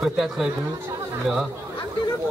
Peut-être deux, on verra.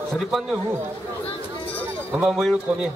Ça dépend de vous. On va envoyer le premier.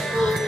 Oh,